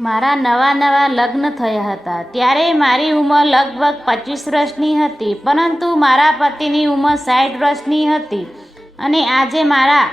મારા નવા નવા લગ્ન થયા હતા. ત્યારે મારી ઉંમર લગભગ પચીસ વર્ષની હતી, પરંતુ મારા પતિની ઉંમર સાઠ વર્ષની હતી અને આજે મારા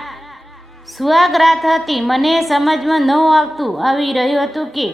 સુહાગરાત હતી મને સમજમાં ન આવતું આવી રહ્યું હતું કે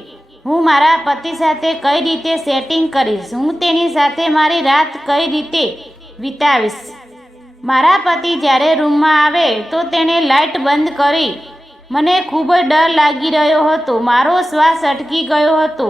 હું મારા પતિ સાથે કઈ રીતે સેટિંગ કરીશ, હું તેની સાથે મારી રાત કઈ રીતે વિતાવીશ. મારા પતિ જ્યારે રૂમમાં આવે તો તેણે લાઇટ બંધ કરી મને ખૂબ જ ડર લાગી રહ્યો હતો. મારો શ્વાસ અટકી ગયો હતો.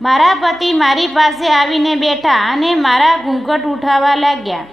મારા પતિ મારી પાસે આવીને બેઠા અને મારા ઘૂંઘટ ઉઠાવવા લાગ્યા.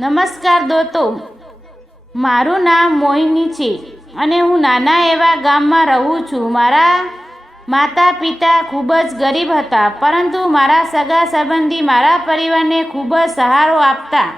નમસ્કાર દોસ્તો મારું નામ મોહિની છે અને હું નાના એવા ગામમાં રહું છું. મારા માતા પિતા ખૂબ જ ગરીબ હતા, પરંતુ મારા સગા સંબંધી મારા પરિવારને ખૂબ જ સહારો આપતા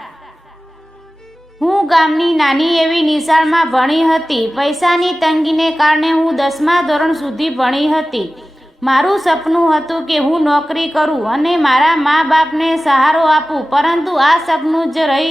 હું ગામની નાની એવી નિશાળમાં ભણી હતી. પૈસાની તંગીને કારણે હું દસમા ધોરણ સુધી ભણી હતી. મારું સપનું હતું કે હું નોકરી કરું અને મારા મા બાપને સહારો આપું, પરંતુ આ સપનું જ રહી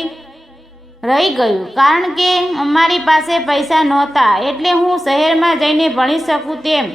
રહી ગયું. કારણ કે અમારી પાસે પૈસા નહોતા, એટલે હું શહેરમાં જઈને ભણી શકું તેમ.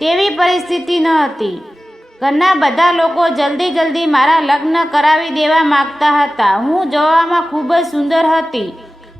તેવી પરિસ્થિતિ ન હતી. ઘરના બધા લોકો જલ્દી જલ્દી મારા લગ્ન કરાવી દેવા માગતા હતા. હું જોવામાં ખૂબ જ સુંદર હતી.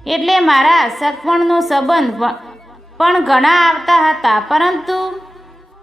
એટલે મારા સગપણનો સંબંધ પણ ઘણા આવતા હતા. પરંતુ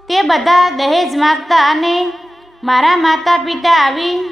તે બધા દહેજ માગતા અને મારા માતા પિતા આવી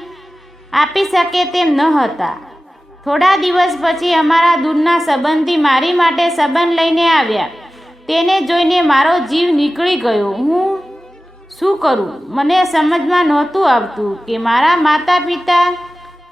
આપી શકે તેમ ન હતા. થોડા દિવસ પછી અમારા દૂરના સંબંધી મારી માટે સંબંધ લઈને આવ્યા. તેને જોઈને મારો જીવ નીકળી ગયો. હું શું કરું? મને સમજમાં નહોતું આવતું કે મારા માતા પિતા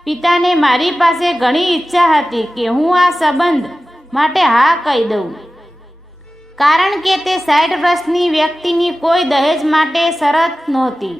પિતાને મારી પાસે ઘણી ઈચ્છા હતી કે હું આ સંબંધ માટે હા કહી દઉં. કારણ કે તે સાઠ વર્ષની વ્યક્તિની કોઈ દહેજ માટે શરત નહોતી.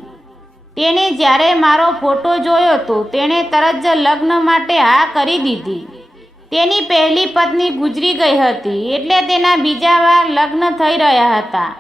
તેણે જ્યારે મારો ફોટો જોયો તો તેણે તરત જ લગ્ન માટે હા કરી દીધી. તેની પહેલી પત્ની ગુજરી ગઈ હતી એટલે તેના બીજા વાર લગ્ન થઈ રહ્યા હતા.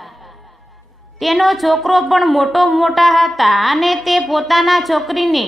તેનો છોકરો પણ મોટો મોટા હતા અને તે પોતાના છોકરીને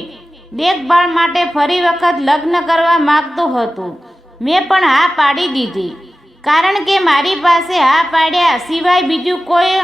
દેખભાળ માટે ફરી વખત લગ્ન કરવા માગતો હતો. મેં પણ હા પાડી દીધી. કારણ કે મારી પાસે હા પાડ્યા સિવાય બીજું કોઈ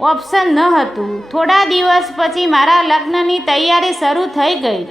ઓપ્શન ન હતું. થોડા દિવસ પછી મારા લગ્નની તૈયારી શરૂ થઈ ગઈ.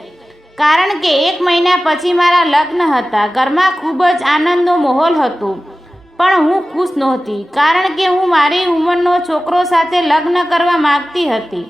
કારણ કે એક મહિના પછી મારા લગ્ન હતા. ઘરમાં ખૂબ જ આનંદનો માહોલ હતો. પણ હું ખુશ નહોતી, કારણ કે હું મારી ઉંમરનો છોકરો સાથે લગ્ન કરવા માગતી હતી.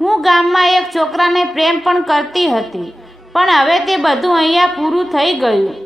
હું ગામમાં એક છોકરાને પ્રેમ પણ કરતી હતી, પણ હવે તે બધું અહીંયા પૂરું થઈ ગયું.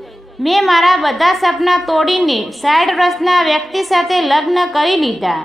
મેં મારા બધા સપના તોડીને સાઠ વર્ષના વ્યક્તિ સાથે લગ્ન કરી લીધા.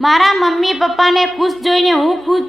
મારા મમ્મી પપ્પાને ખુશ જોઈને હું ખુશ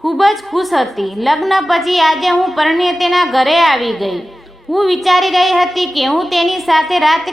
ખૂબ જ ખુશ હતી. લગ્ન પછી આજે હું પરણે તેના ઘરે આવી ગઈ. હું વિચારી રહી હતી કે હું તેની સાથે રાત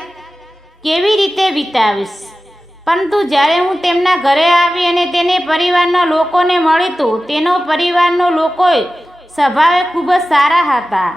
કેવી રીતે વિતાવીશ? પરંતુ જ્યારે હું તેમના ઘરે આવી અને તેને પરિવારના લોકોને મળી તો તેનો પરિવારનો લોકોએ સ્વભાવે ખૂબ જ સારા હતા.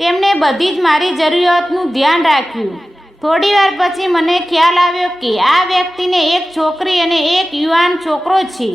તેમણે બધી જ મારી જરૂરિયાતનું ધ્યાન રાખ્યું. થોડીવાર પછી મને ખ્યાલ આવ્યો કે આ વ્યક્તિને એક છોકરી અને એક યુવાન છોકરો છે,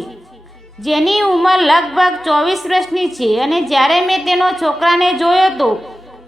જેની ઉંમર લગભગ ચોવીસ વર્ષની છે અને જ્યારે મેં તેનો છોકરાને જોયો તો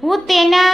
હું તેના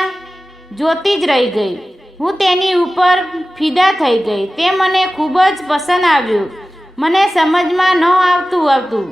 જોતી જ રહી ગઈ. હું તેની ઉપર ફિદા થઈ ગઈ. તે મને ખૂબ જ પસંદ આવ્યું. મને સમજમાં ન આવતું આવતું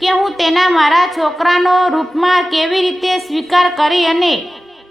કે હું તેના મારા છોકરાનો રૂપમાં કેવી રીતે સ્વીકાર કરી અને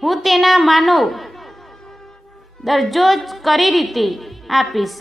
હું તેના માનો દરજ્જો જ કરી રીતે આપીશ.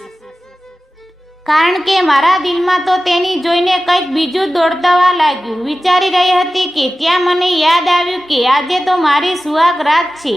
કારણ કે મારા દિલમાં તો તેની જોઈને કંઈક બીજું દોડતાવા લાગ્યું. વિચારી રહી હતી કે ત્યાં મને યાદ આવ્યું કે આજે તો મારી સુહાગ રાત છે.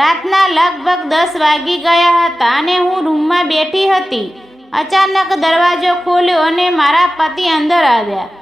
રાતના લગભગ દસ વાગી ગયા હતા અને હું રૂમમાં બેઠી હતી. અચાનક દરવાજો ખોલ્યો અને મારા પતિ અંદર આવ્યા.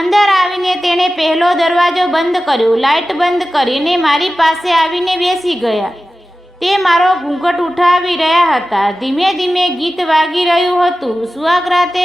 અંદર આવીને તેણે પહેલો દરવાજો બંધ કર્યો લાઇટ બંધ કરીને મારી પાસે આવીને બેસી ગયા. તે મારો ઘૂંઘટ ઉઠાવી રહ્યા હતા. ધીમે ધીમે ગીત વાગી રહ્યું હતું. સુહાગરાતે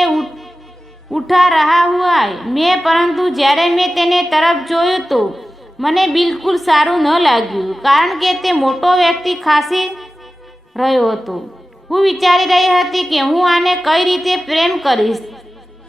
ઉઠા રહા હુઆ મેં પરંતુ જ્યારે મેં તેને તરફ જોયું તો મને બિલકુલ સારું ન લાગ્યું, કારણ કે તે મોટો વ્યક્તિ ખાસી રહ્યો હતો. હું વિચારી રહી હતી કે હું આને કઈ રીતે પ્રેમ કરીશ.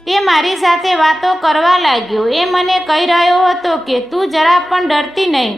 તે મારી સાથે વાતો કરવા લાગ્યો. એ મને કહી રહ્યો હતો કે, તું જરા પણ ડરતી નહીં.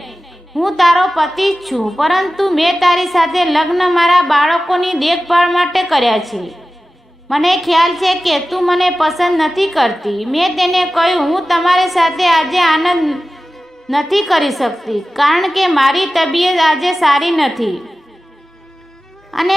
હું તારો પતિ જ છું, પરંતુ મેં તારી સાથે લગ્ન મારા બાળકોની દેખભાળ માટે કર્યા છે. મને ખ્યાલ છે કે તું મને પસંદ નથી કરતી. મેં તેને કહ્યું, હું તમારી સાથે આજે આનંદ નથી કરી શકતી, કારણ કે મારી તબિયત આજે સારી નથી. અને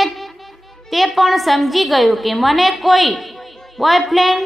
તે પણ સમજી ગયું કે મને કોઈ બોયફ્રેન્ડ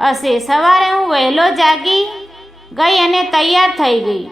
હશે. સવારે હું વહેલો જાગી ગઈ અને તૈયાર થઈ ગઈ.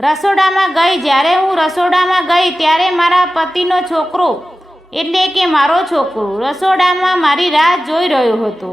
રસોડામાં ગઈ. જ્યારે હું રસોડામાં ગઈ ત્યારે મારા પતિનો છોકરો, એટલે કે મારો છોકરો, રસોડામાં મારી રાહ જોઈ રહ્યો હતો.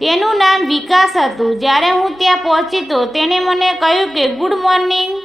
તેનું નામ વિકાસ હતું. જ્યારે હું ત્યાં પહોંચી તો તેણે મને કહ્યું કે ગુડ મોર્નિંગ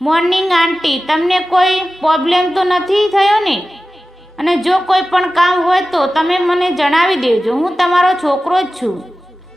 મોર્નિંગ આંટી તમને કોઈ પ્રોબ્લેમ તો નથી થયો ને? અને જો કોઈ પણ કામ હોય તો તમે મને જણાવી દેજો. હું તમારો છોકરો જ છું.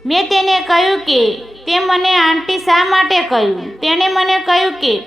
મેં તેને કહ્યું કે, તે મને આંટી શા માટે કહ્યું? તેણે મને કહ્યું કે,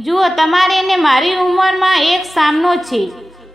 જુઓ, તમારે અને મારી ઉંમરમાં એક સામનો છે.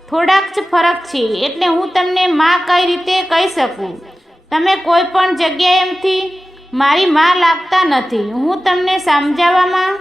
થોડાક જ ફરક છે. એટલે હું તમને માં કઈ રીતે કહી શકું? તમે કોઈ પણ જગ્યાએથી મારી માં લાગતા નથી. હું તમને સમજાવવામાં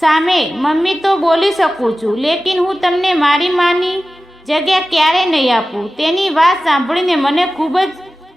સામે મમ્મી તો બોલી શકું છું, લેકિન હું તમને મારી માની જગ્યા ક્યારે નહીં આપું? તેની વાત સાંભળીને મને ખૂબ જ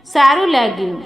સારું લાગ્યું.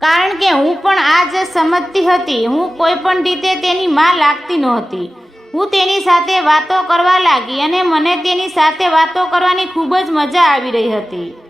કારણ કે હું પણ આ જ સમજતી હતી. હું કોઈ પણ રીતે તેની માં લાગતી નહોતી. હું તેની સાથે વાતો કરવા લાગી અને મને તેની સાથે વાતો કરવાની ખૂબ જ મજા આવી રહી હતી.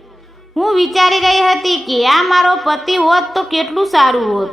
હું વિચારી રહી હતી કે આ મારો પતિ હોત તો કેટલું સારું હોત.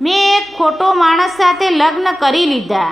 મેં એક ખોટો માણસ સાથે લગ્ન કરી લીધા.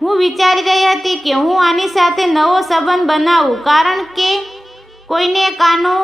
હું વિચારી રહી હતી કે હું આની સાથે નવો સંબંધ બનાવું કારણ કે કોઈને કાનો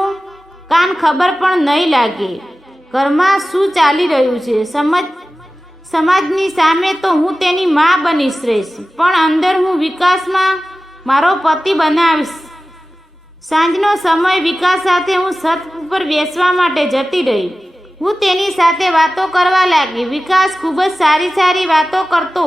કાન ખબર પણ નહીં લાગે. ઘરમાં શું ચાલી રહ્યું છે? સમજ સમાજની સામે તો હું તેની મા બનીશ રહીશ, પણ અંદર હું વિકાસમાં મારો પતિ બનાવીશ. સાંજનો સમય વિકાસ સાથે હું છત ઉપર બેસવા માટે જતી રહી. હું તેની સાથે વાતો કરવા લાગી. વિકાસ ખૂબ જ સારી સારી વાતો કરતો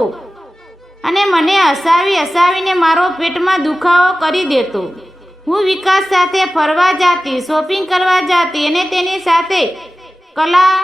અને મને હસાવી હસાવીને મારો પેટમાં દુખાવો કરી દેતો. હું વિકાસ સાથે ફરવા જાતી, શોપિંગ કરવા જાતી અને તેની સાથે કલા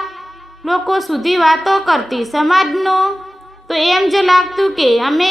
લોકો સુધી વાતો કરતી. સમાજનો તો એમ જ લાગતું કે અમે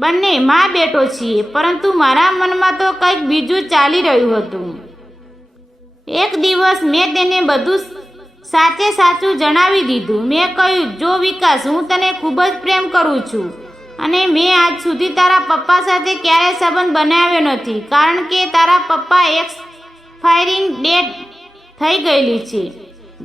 બંને માં બેઠો છીએ, પરંતુ મારા મનમાં તો કંઈક બીજું ચાલી રહ્યું હતું. એક દિવસ મેં તેને બધું સાચે સાચું જણાવી દીધું. મેં કહ્યું, જો વિકાસ, હું તને ખૂબ જ પ્રેમ કરું છું અને મેં આજ સુધી તારા પપ્પા સાથે ક્યારેય સંબંધ બનાવ્યો નથી, કારણ કે તારા પપ્પા એક ફાયરિંગ ડેટ થઈ ગયેલી છે,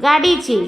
ગાડી છે.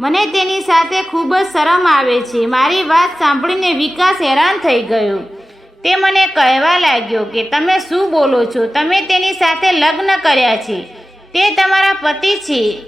મને તેની સાથે ખૂબ જ શરમ આવે છે. મારી વાત સાંભળીને વિકાસ હેરાન થઈ ગયો. તે મને કહેવા લાગ્યો કે, તમે શું બોલો છો? તમે તેની સાથે લગ્ન કર્યા છે. તે તમારા પતિ છે.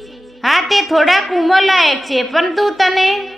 હા, તે થોડાક ઉંમરલાયક છે, પરંતુ તને,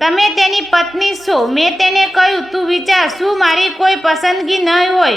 તમે તેની પત્ની છો. મેં તેને કહ્યું, તું વિચાર, શું મારી કોઈ પસંદગી નહીં હોય?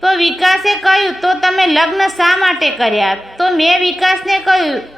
તો વિકાસે કહ્યું, તો તમે લગ્ન શા માટે કર્યા? તો મેં વિકાસને કહ્યું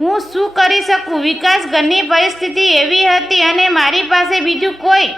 હું શું કરી શકું? વિકાસ ઘરની પરિસ્થિતિ એવી હતી અને મારી પાસે બીજું કોઈ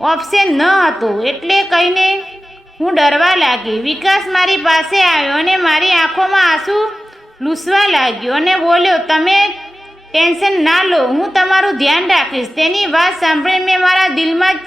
ઓપ્શન ન હતું. એટલે કહીને હું ડરવા લાગી. વિકાસ મારી પાસે આવ્યો અને મારી આંખોમાં આંસુ લૂસવા લાગ્યો અને બોલ્યો, તમે ટેન્શન ના લો, હું તમારું ધ્યાન રાખીશ. તેની વાત સાંભળીને મેં મારા દિલમાં જ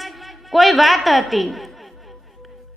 કોઈ વાત હતી.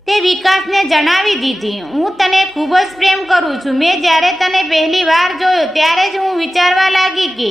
તે વિકાસને જણાવી દીધી. હું તને ખૂબ જ પ્રેમ કરું છું. મેં જ્યારે તને પહેલી વાર જોયો ત્યારે જ હું વિચારવા લાગી કે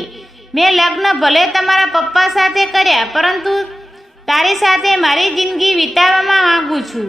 મેં લગ્ન ભલે તમારા પપ્પા સાથે કર્યા, પરંતુ તારી સાથે મારી જિંદગી વિતાવવામાં માગું છું.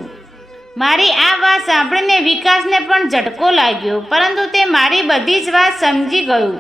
મારી આ વાત સાંભળીને વિકાસને પણ ઝટકો લાગ્યો, પરંતુ તે મારી બધી જ વાત સમજી ગયું.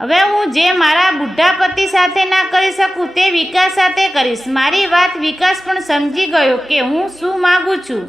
હવે હું જે મારા બુઢા પતિ સાથે ના કરી શકું તે વિકાસ સાથે કરીશ. મારી વાત વિકાસ પણ સમજી ગયો કે હું શું માગું છું.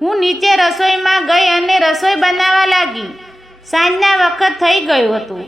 હું નીચે રસોઈમાં ગઈ અને રસોઈ બનાવવા લાગી. સાંજના વખત થઈ ગયું હતું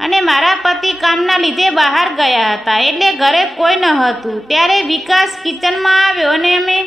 અને મારા પતિ કામના લીધે બહાર ગયા હતા. એટલે ઘરે કોઈ ન હતું. ત્યારે વિકાસ કિચનમાં આવ્યો અને અમે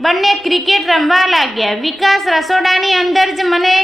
બંને ક્રિકેટ રમવા લાગ્યા. વિકાસ રસોડાની અંદર જ મને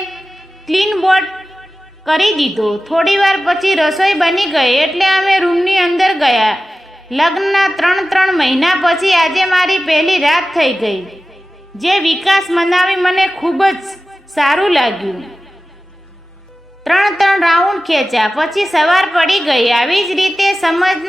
ક્લીન બોર્ડ કરી દીધો. થોડી વાર પછી રસોઈ બની ગઈ એટલે અમે રૂમની અંદર ગયા. લગ્નના ત્રણ ત્રણ મહિના પછી આજે મારી પહેલી રાત થઈ ગઈ. જે વિકાસ મનાવી મને ખૂબ જ સારું લાગ્યું. ત્રણ ત્રણ રાઉન્ડ ખેંચ્યા. પછી સવાર પડી ગઈ. આવી જ રીતે સમજ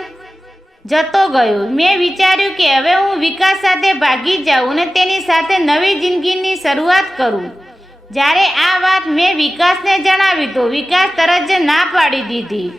જતો ગયો. મેં વિચાર્યું કે હવે હું વિકાસ સાથે ભાગી જાઉં અને તેની સાથે નવી જિંદગીની શરૂઆત કરું. જ્યારે આ વાત મેં વિકાસને જણાવી તો વિકાસ તરત જ ના પાડી દીધી.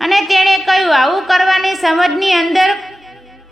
અને તેણે કહ્યું, આવું કરવાની સમજની અંદર,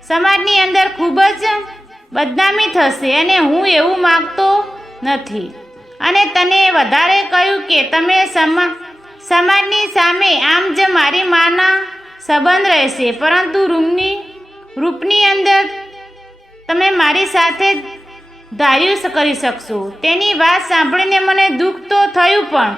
સમાજની અંદર ખૂબ જ બદનામી થશે અને હું એવું માગતો નથી. અને તને વધારે કહ્યું કે તમે સમા, સમાજની સામે આમ જ મારી માના સંબંધ રહેશે, પરંતુ રૂમની, રૂપની અંદર તમે મારી સાથે ધાર્યું કરી શકશો. તેની વાત સાંભળીને મને દુઃખ તો થયું પણ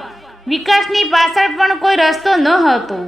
વિકાસની પાછળ પણ કોઈ રસ્તો ન હતો.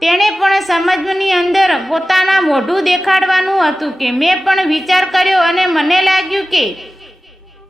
તેણે પણ સમજની અંદર પોતાના મોઢું દેખાડવાનું હતું કે મેં પણ વિચાર કર્યો અને મને લાગ્યું કે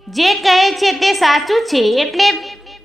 જે કહે છે તે સાચું છે એટલે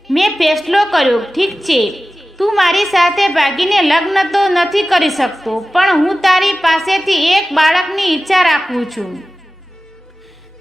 મેં ફેસલો કર્યો, ઠીક છે. તું મારી સાથે ભાગીને લગ્ન તો નથી કરી શકતો, પણ હું તારી પાસેથી એક બાળકની ઈચ્છા રાખું છું.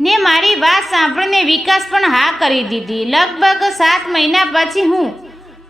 ને મારી વાત સાંભળીને વિકાસ પણ હા કરી દીધી. લગભગ સાત મહિના પછી હું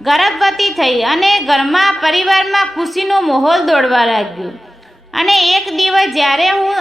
ગર્ભવતી થઈ અને ઘરમાં પરિવારમાં ખુશીનો માહોલ દોડવા લાગ્યો. અને એક દિવસ જ્યારે હું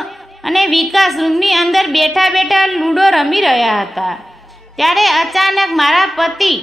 અને વિકાસ રૂમની અંદર બેઠા બેઠા લૂડો રમી રહ્યા હતા, ત્યારે અચાનક મારા પતિ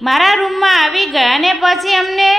મારા રૂમમાં આવી ગયા અને પછી અમને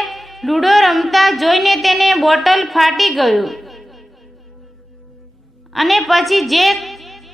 લૂડો રમતા જોઈને તેને બોટલ ફાટી ગયું. અને પછી જે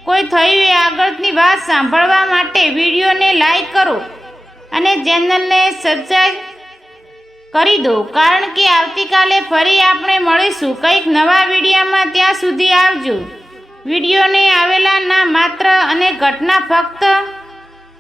કોઈ થયું એ આગળની વાત સાંભળવા માટે વિડીયોને લાઈક કરો અને ચેનલને સબસ્ક્રાઈબ કરી દો. કારણ કે આવતીકાલે ફરી આપણે મળીશું કંઈક નવા વિડીયામાં ત્યાં સુધી આવજો. વિડીયોને આવેલા ના માત્ર અને ઘટના ફક્ત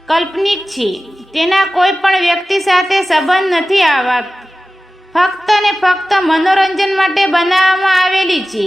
કાલ્પનિક છે. તેના કોઈ પણ વ્યક્તિ સાથે સંબંધ નથી આવા. ફક્ત ને ફક્ત મનોરંજન માટે બનાવવામાં આવેલી છે.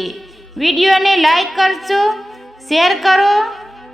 વિડીયોને લાઈક કરજો. શેર કરો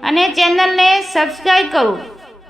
અને ચેનલને સબસ્ક્રાઈબ કરો.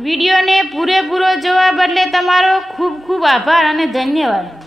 વિડીયોને પૂરેપૂરો જોવા બદલે તમારો ખૂબ ખૂબ આભાર અને ધન્યવાદ.